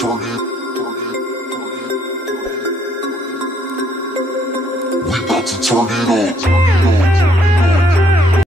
turn it. We about to turn it on.